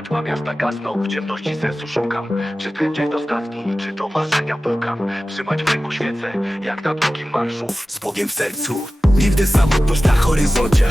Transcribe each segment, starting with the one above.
Światła miasta gasną, w ciemności sensu szukam. Czy ten dzień ostatni, czy to marzenia pukam? Trzymać w ręku świecę, jak na długim marszu. Z Bogiem w sercu, nigdy samotność na horyzoncie.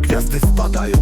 Gwiazdy spadają,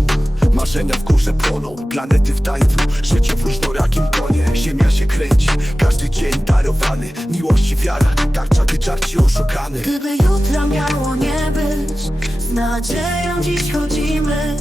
marzenia w górze płoną. Planety w tańcu, życie w różnorakim tonie. Ziemia się kręci, każdy dzień darowany. Miłość i wiara, tarcza by czarci oszukany. Gdyby jutra miało nie być Z nadzieją dziś chodzimy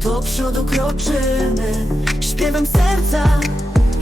Do przodu kroczymy Śpiewem serca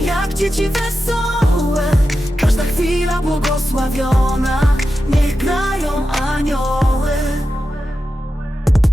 Jak dzieci wesołe. Każda chwila błogosławiona Niech grają anioły.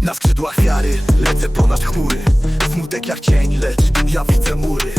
Na skrzydłach wiary lecę ponad chmury. Smutek jak cień, lecz ja widzę mury.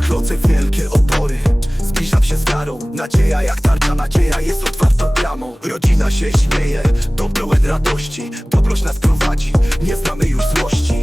Kroczę wielkie opory. Zbliżam się z wiarą. Nadzieja jak tarcza, nadzieja jest otwartą bramą Rodzina się śmieje, to pełen radości. Dobroć nas prowadzi, nie znamy już złości.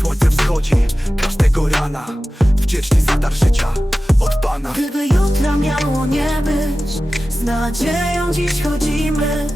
Słońce wschodzi każdego rana. Wdzięczni za dar życia od Pana. Gdyby jutra miało nie być Z nadzieją dziś chodzimy.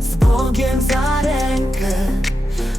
Z Bogiem za rękę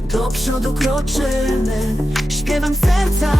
Do przodu kroczymy. Śpiewem serca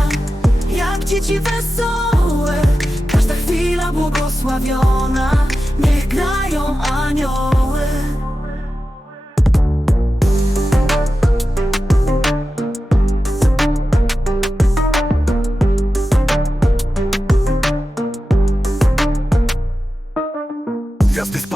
Jak dzieci wesołe. Każda chwila błogosławiona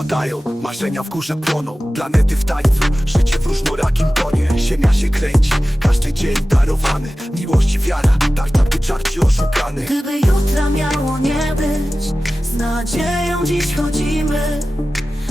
Spadają, marzenia w górze płoną Planety w tańcu, życie w różnorakim tonie Ziemia się kręci, każdy dzień darowany Miłość i wiara, tarcza by czarci oszukany Gdyby jutra miało nie być Z nadzieją dziś chodzimy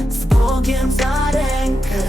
Z Bogiem za rękę.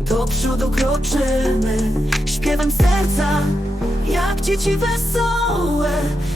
Do przodu kroczymy Śpiewem serca Jak dzieci wesołe.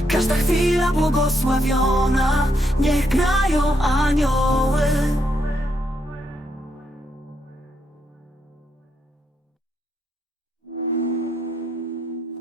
Każda chwila błogosławiona Niech grają anioły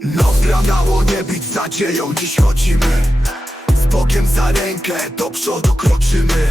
Dobra miało nie być nadzieją, dziś chodzimy Z Bogiem za rękę, do przodu kroczymy.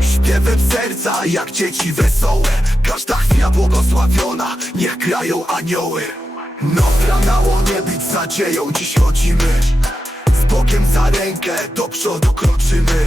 Śpiewem serca, jak dzieci wesołe. Każda chwila błogosławiona, niech grają anioły. Dobra miało nie być nadzieją, dziś chodzimy Z Bogiem za rękę, do przodu kroczymy.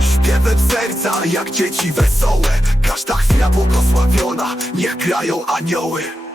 Śpiewem serca, jak dzieci wesołe. Każda chwila błogosławiona, niech grają anioły